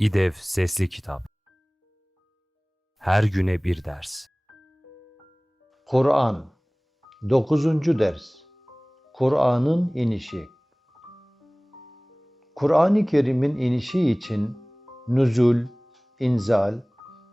İDEV Sesli Kitap Her güne bir ders Kur'an 9. ders Kur'an'ın inişi Kur'an-ı Kerim'in inişi için nüzul, inzal,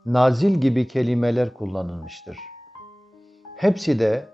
nazil gibi kelimeler kullanılmıştır. Hepsi de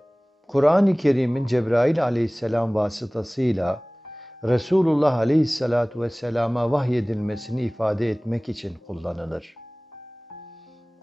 Kur'an-ı Kerim'in Cebrail aleyhisselam vasıtasıyla Resulullah aleyhissalatu vesselama vahyedilmesini ifade etmek için kullanılır.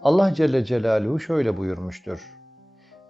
Allah Celle Celaluhu şöyle buyurmuştur.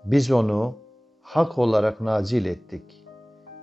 Biz onu hak olarak nazil ettik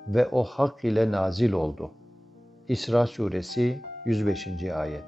ve o hak ile nazil oldu. İsra suresi 105. ayet.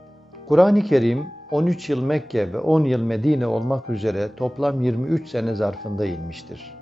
Kur'an-ı Kerim 13 yıl Mekke ve 10 yıl Medine olmak üzere toplam 23 sene zarfında inmiştir.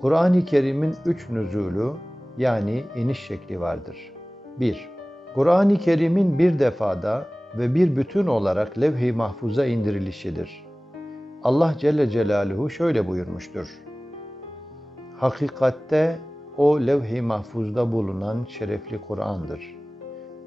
Kur'an-ı Kerim'in üç nüzulü yani iniş şekli vardır. 1. Kur'an-ı Kerim'in bir defada ve bir bütün olarak levh-i mahfuza indirilişidir. Allah Celle Celaluhu şöyle buyurmuştur. Hakikatte o levh-i mahfuzda bulunan şerefli Kur'an'dır.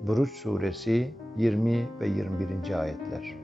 Buruç Suresi 20 ve 21. ayetler.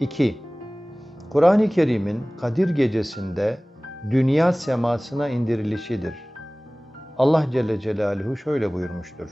2. Kur'an-ı Kerim'in Kadir Gecesi'nde dünya semasına indirilişidir. Allah Celle Celaluhu şöyle buyurmuştur.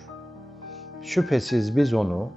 Şüphesiz biz onu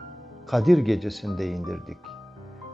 Kadir Gecesi'nde indirdik.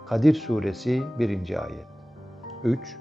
Kadir Suresi 1. ayet. 3.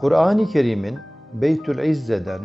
Kur'an-ı Kerim'in Beytül İzze'den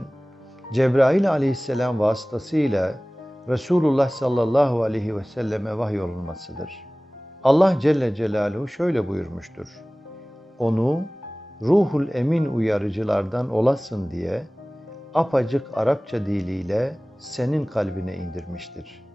Cebrail aleyhisselam vasıtasıyla Resulullah sallallahu aleyhi ve selleme vahyolunmasıdır. Allah Celle Celaluhu şöyle buyurmuştur. Onu ruhul emin uyarıcılardan olasın diye apacık Arapça diliyle senin kalbine indirmiştir.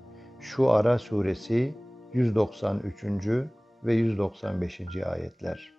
Şu Ara suresi 193. ve 195. ayetler.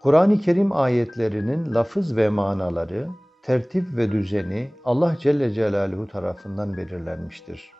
Kur'an-ı Kerim ayetlerinin lafız ve manaları, tertip ve düzeni Allah Celle Celaluhu tarafından belirlenmiştir.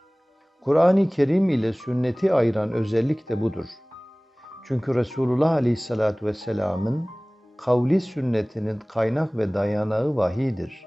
Kur'an-ı Kerim ile sünneti ayıran özellik de budur. Çünkü Resulullah Aleyhisselatü Vesselam'ın kavli sünnetinin kaynak ve dayanağı vahidir.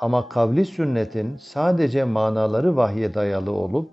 Ama kavli sünnetin sadece manaları vahye dayalı olup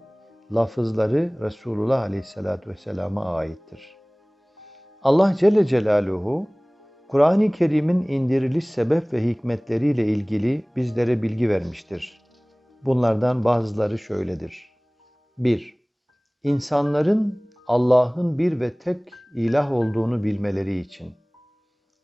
lafızları Resulullah Aleyhisselatü Vesselam'a aittir. Allah Celle Celaluhu Kur'an-ı Kerim'in indiriliş sebep ve hikmetleriyle ilgili bizlere bilgi vermiştir. Bunlardan bazıları şöyledir. 1. İnsanların Allah'ın bir ve tek ilah olduğunu bilmeleri için.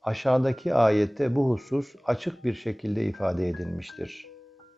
Aşağıdaki ayette bu husus açık bir şekilde ifade edilmiştir.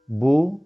Bu,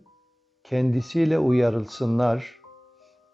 kendisiyle uyarılsınlar,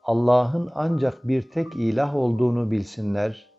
Allah'ın ancak bir tek ilah olduğunu bilsinler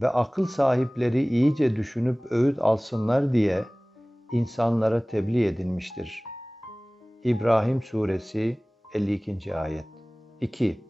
ve akıl sahipleri iyice düşünüp öğüt alsınlar diye insanlara tebliğ edilmiştir. İbrahim Suresi 52. Ayet 2.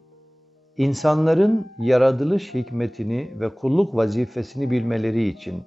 İnsanların yaratılış hikmetini ve kulluk vazifesini bilmeleri için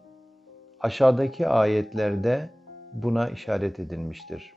aşağıdaki ayetlerde buna işaret edilmiştir.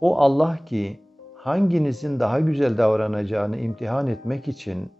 O Allah ki hanginizin daha güzel davranacağını imtihan etmek için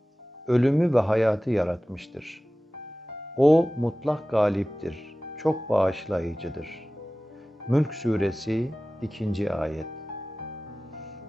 ölümü ve hayatı yaratmıştır. O mutlak galiptir, çok bağışlayıcıdır. Mülk Suresi 2. Ayet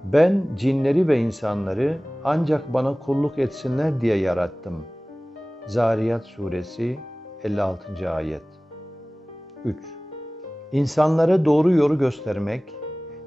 Ben cinleri ve insanları ancak bana kulluk etsinler diye yarattım. Zariyat Suresi 56. Ayet 3. İnsanlara doğru yolu göstermek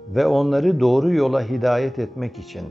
ve onları doğru yola hidayet etmek için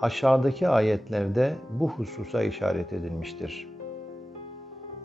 aşağıdaki ayetlerde bu hususa işaret edilmiştir.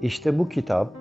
İşte bu kitap,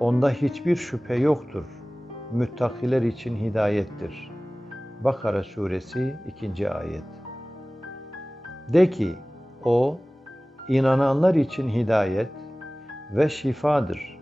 onda hiçbir şüphe yoktur. Müttakiler için hidayettir. Bakara suresi 2. ayet. De ki, o, inananlar için hidayet ve şifadır.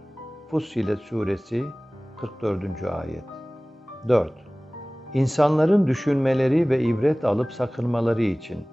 Fussilet suresi 44. ayet. 4. İnsanların düşünmeleri ve ibret alıp sakınmaları için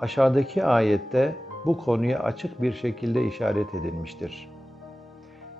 aşağıdaki ayette bu konuya açık bir şekilde işaret edilmiştir.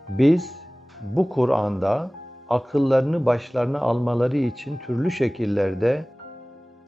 Biz bu Kur'an'da akıllarını başlarına almaları için türlü şekillerde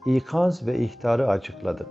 ikaz ve ihtarı açıkladık.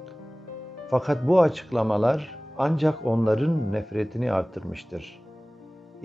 Fakat bu açıklamalar ancak onların nefretini artırmıştır.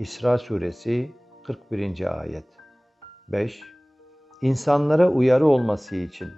İsra suresi 41. ayet 5. İnsanlara uyarı olması için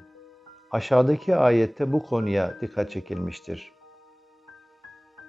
aşağıdaki ayette bu konuya dikkat çekilmiştir.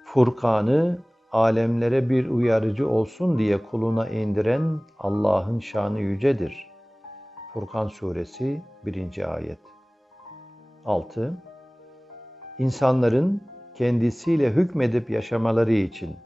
Furkan'ı alemlere bir uyarıcı olsun diye kuluna indiren Allah'ın şanı yücedir. Furkan Suresi 1. ayet. 6. İnsanların kendisiyle hükmedip yaşamaları için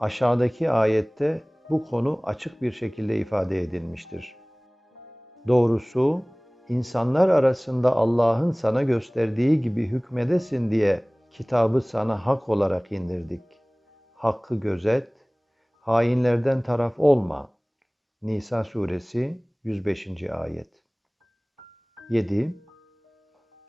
aşağıdaki ayette bu konu açık bir şekilde ifade edilmiştir. Doğrusu insanlar arasında Allah'ın sana gösterdiği gibi hükmedesin diye kitabı sana hak olarak indirdik. Hakkı gözet, hainlerden taraf olma. Nisa suresi 105. ayet. 7.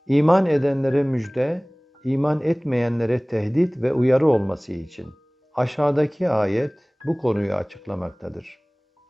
İman edenlere müjde, iman etmeyenlere tehdit ve uyarı olması için. Aşağıdaki ayet bu konuyu açıklamaktadır.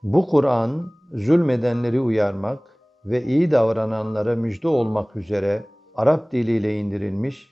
Bu Kur'an zulmedenleri uyarmak ve iyi davrananlara müjde olmak üzere Arap diliyle indirilmiş,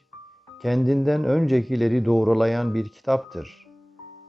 kendinden öncekileri doğrulayan bir kitaptır.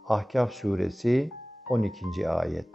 Ahkaf suresi 12. ayet.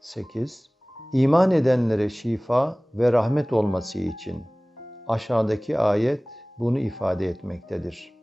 8. İman edenlere şifa ve rahmet olması için aşağıdaki ayet bunu ifade etmektedir.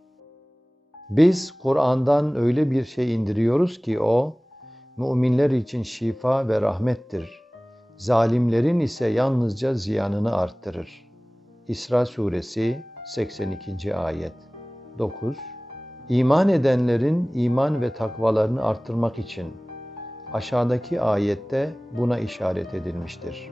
Biz Kur'an'dan öyle bir şey indiriyoruz ki o müminler için şifa ve rahmettir. Zalimlerin ise yalnızca ziyanını arttırır. İsra suresi 82. ayet. 9. İman edenlerin iman ve takvalarını arttırmak için aşağıdaki ayette buna işaret edilmiştir.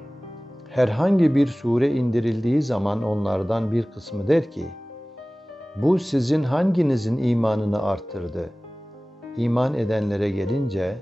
Herhangi bir sure indirildiği zaman onlardan bir kısmı der ki, bu sizin hanginizin imanını arttırdı? İman edenlere gelince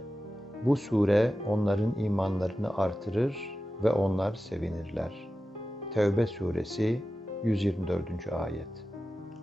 bu sure onların imanlarını artırır ve onlar sevinirler. Tevbe suresi 124. ayet.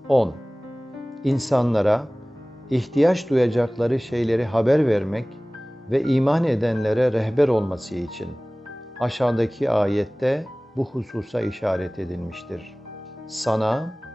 10. İnsanlara ihtiyaç duyacakları şeyleri haber vermek ve iman edenlere rehber olması için aşağıdaki ayette bu hususa işaret edilmiştir. Sana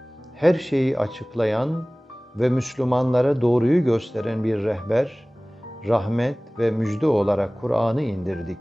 her şeyi açıklayan ve Müslümanlara doğruyu gösteren bir rehber, rahmet ve müjde olarak Kur'an'ı indirdik.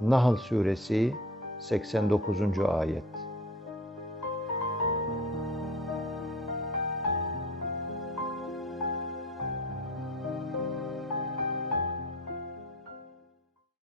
Nahl Suresi 89. ayet.